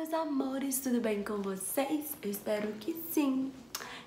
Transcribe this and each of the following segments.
meus amores, tudo bem com vocês? Eu espero que sim!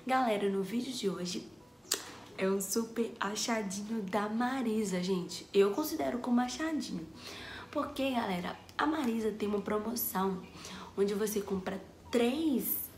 Galera, no vídeo de hoje é um super achadinho da Marisa, gente. Eu considero como achadinho. Porque, galera, a Marisa tem uma promoção onde você compra três,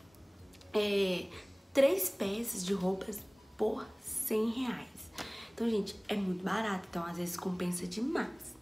é, três peças de roupas por 100 reais. Então, gente, é muito barato, então às vezes compensa demais.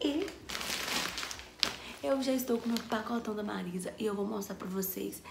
E eu já estou com meu pacotão da Marisa e eu vou mostrar pra vocês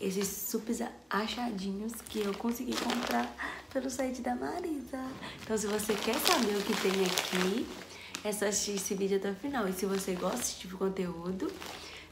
esses super achadinhos que eu consegui comprar pelo site da Marisa. Então se você quer saber o que tem aqui, é só assistir esse vídeo até o final. E se você gosta desse tipo de conteúdo,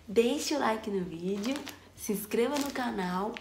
deixe o like no vídeo, se inscreva no canal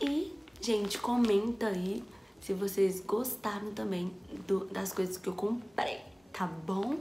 e, gente, comenta aí se vocês gostaram também do, das coisas que eu comprei, tá bom?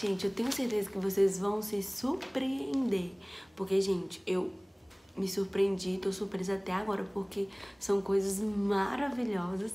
Gente, eu tenho certeza que vocês vão se surpreender. Porque, gente, eu me surpreendi, tô surpresa até agora, porque são coisas maravilhosas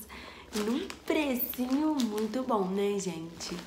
num precinho muito bom, né, gente?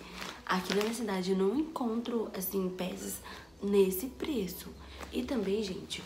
Aqui na minha cidade eu não encontro, assim, peças nesse preço. E também, gente,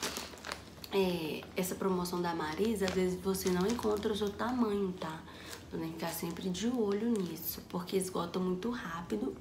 é, essa promoção da Marisa, às vezes você não encontra o seu tamanho, tá? Você tem que ficar sempre de olho nisso, porque esgota muito rápido.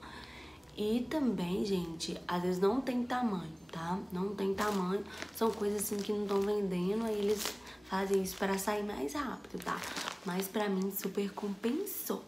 E também, gente, às vezes não tem tamanho, tá? Não tem tamanho. São coisas assim que não estão vendendo, aí eles fazem isso para sair mais rápido, tá? Mas pra mim super compensou.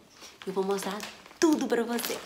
Eu vou mostrar tudo pra vocês.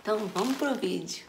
Então vamos pro vídeo.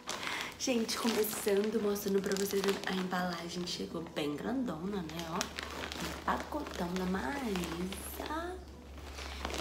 Gente, começando mostrando pra vocês a embalagem. Chegou bem grandona, né? Ó, um pacotão da Marisa.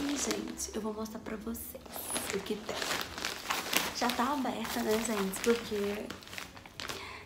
E, gente, eu vou mostrar pra vocês o que tem já tá aberta, né, gente? Porque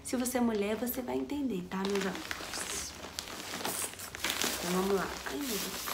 se você é mulher, você vai entender, tá, meus amigos? Então vamos lá. Ai, meu Deus.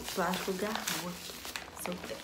O plástico garrou aqui. Soltei.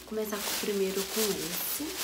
Vou começar primeiro com esse.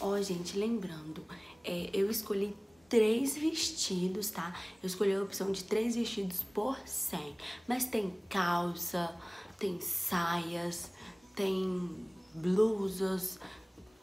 Ó, gente, lembrando, é, eu escolhi três vestidos, tá? Eu escolhi a opção de três vestidos por 100. Mas tem calça, tem saias, tem blusas,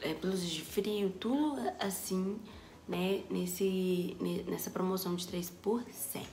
é, blusas de frio, tudo assim, né, nesse, nessa promoção de 3 por 100.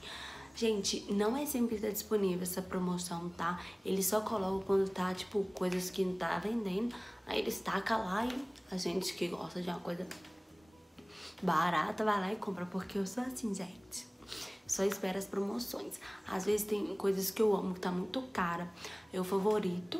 Gente, não é sempre que tá disponível essa promoção, tá? Eles só colocam quando tá, tipo, coisas que não tá vendendo. Aí eles tacam lá e a gente que gosta de uma coisa barata vai lá e compra. Porque eu sou assim, gente só espera as promoções. Às vezes tem coisas que eu amo que tá muito cara, eu favorito,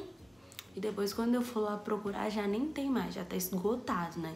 e depois quando eu for lá procurar já nem tem mais, já tá esgotado, né?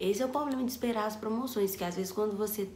Esse é o problema de esperar as promoções, que às vezes quando você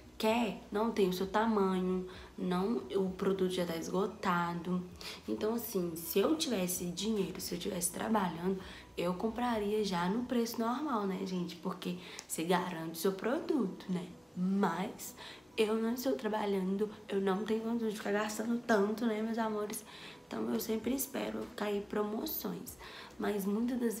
quer, não tem o seu tamanho, não o produto já tá esgotado. Então assim, se eu tivesse dinheiro, se eu tivesse trabalhando, eu compraria já no preço normal, né, gente? Porque você garante o seu produto, né? Mas eu não estou trabalhando, eu não tenho condição de ficar gastando tanto, né, meus amores? Então eu sempre espero cair promoções. Mas muitas das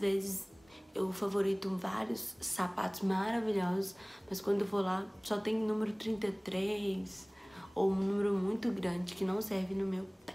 vezes eu favorito vários sapatos maravilhosos, mas quando eu vou lá só tem número 33 ou um número muito grande que não serve no meu pé.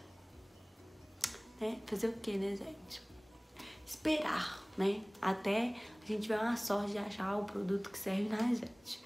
Né? Fazer o que, né, gente? Esperar, né? Até a gente tiver uma sorte de achar o produto que serve na gente.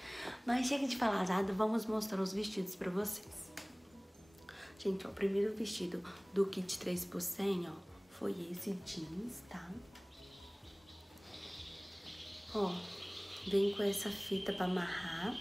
Mas chega de falar nada, vamos mostrar os vestidos pra vocês. Gente, ó, o primeiro vestido do kit 3 por 100, ó, foi esse jeans, tá? Ó, vem com essa fita pra amarrar.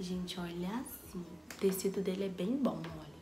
Gente, olha assim, o tecido dele é bem bom, olha.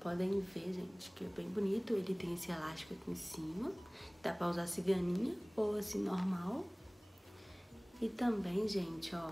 Podem ver, gente, que é bem bonito. Ele tem esse elástico aqui em cima. Dá pra usar ciganinha ou assim, normal. E também, gente, ó,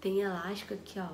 tem elástico aqui, ó,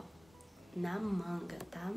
na manga, tá?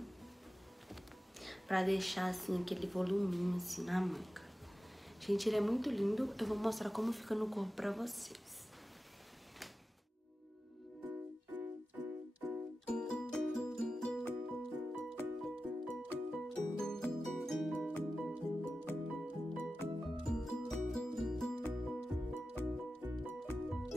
Pra deixar, assim, aquele voluminho, assim, na manga. Gente, ele é muito lindo. Eu vou mostrar como fica no corpo pra vocês.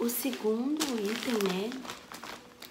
O segundo item, né?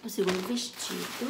O segundo vestido.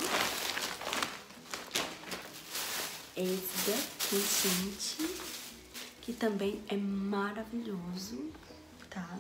É esse daqui, gente. Que também é maravilhoso, tá?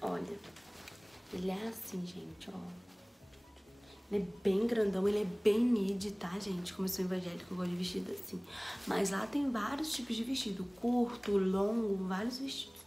Olha, ele é assim, gente, ó. Ele é bem grandão, ele é bem mid, tá, gente? Como eu sou evangélica, eu gosto de vestido assim. Mas lá tem vários tipos de vestido. Curto, longo, vários vestidos.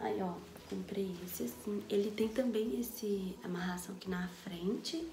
Aí, ó, comprei esse assim. Ele tem também esse amarração aqui na frente.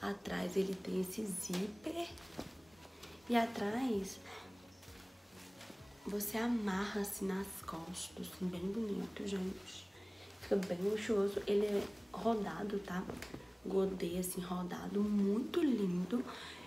Atrás ele tem esse zíper. E atrás você amarra assim nas costas, assim, bem bonito, gente. Fica bem luxuoso. Ele é rodado, tá? godê assim rodado, muito lindo.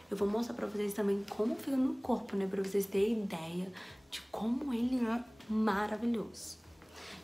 Eu vou mostrar pra vocês também como fica no corpo, né? Pra vocês terem ideia de como ele é maravilhoso.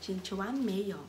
Gente, eu amei, ó.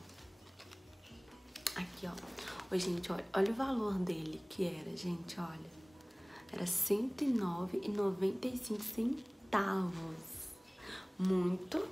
Aqui, ó. Oi, gente, olha, olha o valor dele que era, gente, olha. Era R$109,95 centavos. Muito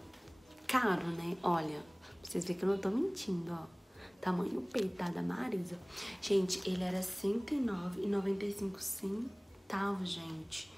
caro, né? Olha, vocês verem que eu não tô mentindo, ó tamanho peito, tá? Da Marisa. Gente, ele era R$109,95 centavos, gente.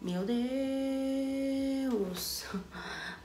Meu Deus!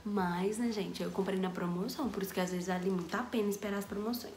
Mas, né, gente, eu comprei na promoção, por isso que às vezes vale muito a pena esperar as promoções.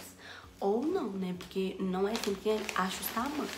Ou não, né, porque não é sempre que acho os tamanhos.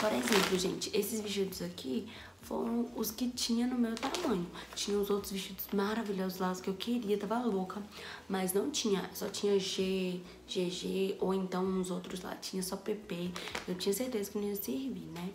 Por exemplo, gente, esses vestidos aqui foram os que tinha no meu tamanho. Tinha os outros vestidos maravilhosos lá, os que eu queria, tava louca. Mas não tinha, só tinha G, GG, ou então uns outros lá, tinha só PP. Eu tinha certeza que não ia servir, né?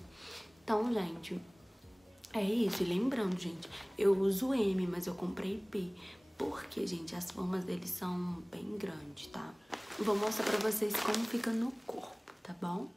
Então, gente, é isso. E lembrando, gente, eu uso M, mas eu comprei P. Porque, gente, as formas deles são bem grandes, tá? Vou mostrar pra vocês como fica no corpo, tá bom?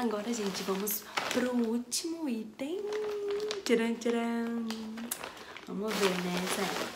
Agora, gente, vamos pro último item. Tcharam, tcharam. Vamos ver, né, gente?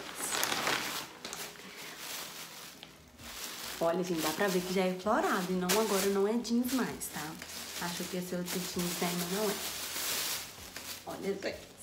Olha, gente, dá pra ver que já é florado. E não, agora não é jeans mais, tá? Acho que ser outro jeans, né? Mas não é. Olha, gente.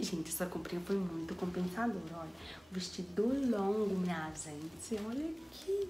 Gente, essa comprinha foi muito compensadora, olha. O vestido longo, minha gente. Olha aqui.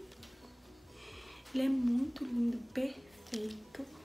Ele é muito lindo, perfeito.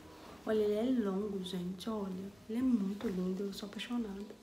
Olha, ele é longo, gente, olha. Ele é muito lindo, eu sou apaixonada.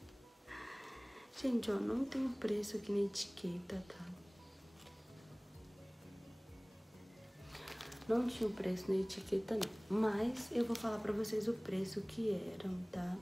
Gente, ó, não tem preço aqui na etiqueta, tá? Não tinha o preço na etiqueta, não. Mas eu vou falar pra vocês o preço que eram, tá?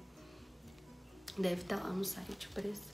Deve estar tá lá no site o preço.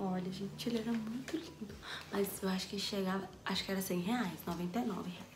Olha, gente, ele era muito lindo. Mas eu acho que chegava, acho que era 100 reais, 99 reais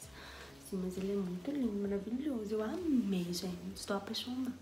assim, mas ele é muito lindo, maravilhoso. Eu amei, gente. Estou apaixonada.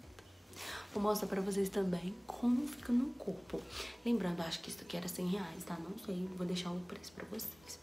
Vou mostrar pra vocês também como fica no corpo. Lembrando, acho que isso aqui era 100 reais, tá? Não sei, vou deixar o preço pra vocês.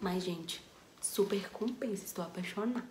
Mas, gente, super compensa. Estou apaixonada.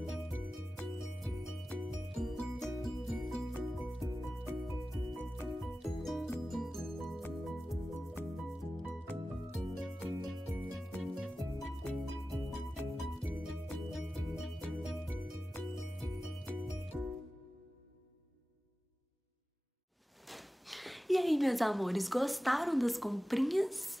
Aí, meus amores, gostaram das comprinhas?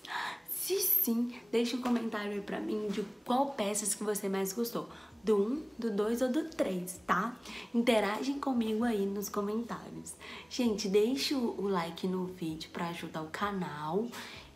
Se sim, deixe um comentário aí pra mim de qual peças que você mais gostou. Do 1, do 2 ou do 3, tá? Interagem comigo aí nos comentários. Gente, deixe o like no vídeo pra ajudar o canal.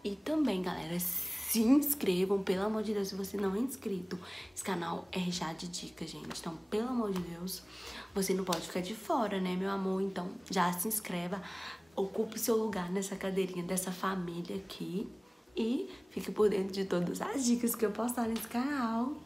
E também, galera, se inscrevam, pelo amor de Deus, se você não é inscrito. Esse canal é já de dicas, gente. Então, pelo amor de Deus, você não pode ficar de fora, né, meu amor? Então, já se inscreva, ocupe seu lugar nessa cadeirinha dessa família aqui e fique por dentro de todas as dicas que eu postar nesse canal.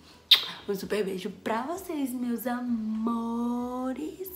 Um super beijo pra vocês, meus amores.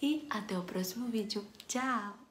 E até o próximo vídeo. Tchau!